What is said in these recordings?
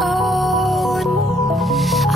own.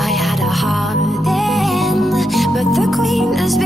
I had a heart then, but the queen has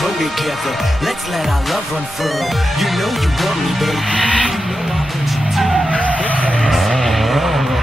grow together. Let's let our love unfurl. You know you want me, baby. You know I want you too. They call me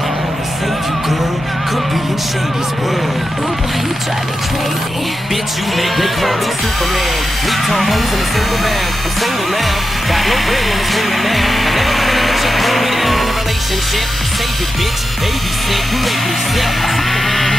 I wanna save you, girl. Come be in Shady's world. Ooh, boy, you drive me crazy. Bitch, you make me call me Superman. Leave Tom hoes in a single man. I'm single now. Got no ring on this finger now. I never let another chick hold me down in a relationship. Save it, bitch. Babysit. You make me sick. Dick,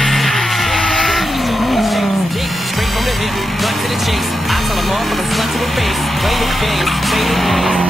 From the hip, cut to the chase. I tell them off, I'm a slut to her face. Play no games, say no names.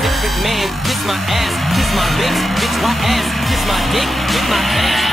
Different man, kiss my ass, kiss my lips, bitch, my ass, kiss my dick, get my ass.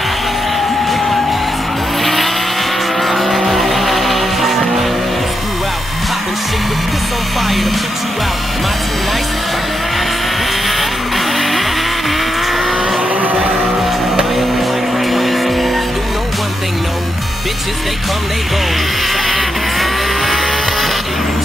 Screw out, poppin' shit with piss on fire to put you out. Am I too nice? Bitches, they come, they go.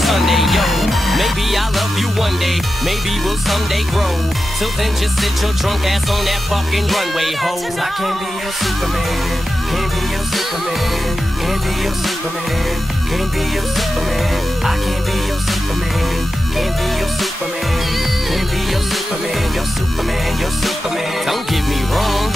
Sunday, yo. Maybe I'll love you one day. Maybe we'll someday grow. Till then, just sit your drunk ass on that fucking runway, ho. I can't be your Superman. Can't be your Superman. Can't be your Superman. Can't be your Superman. I can't be your Superman. Can't be your Superman. Can't be your Superman. Your Superman. Your Superman. Don't get me wrong.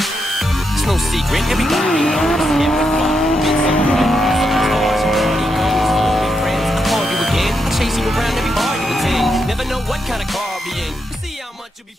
It's no secret. Everybody knows. know what kind of car be in. See how much you be.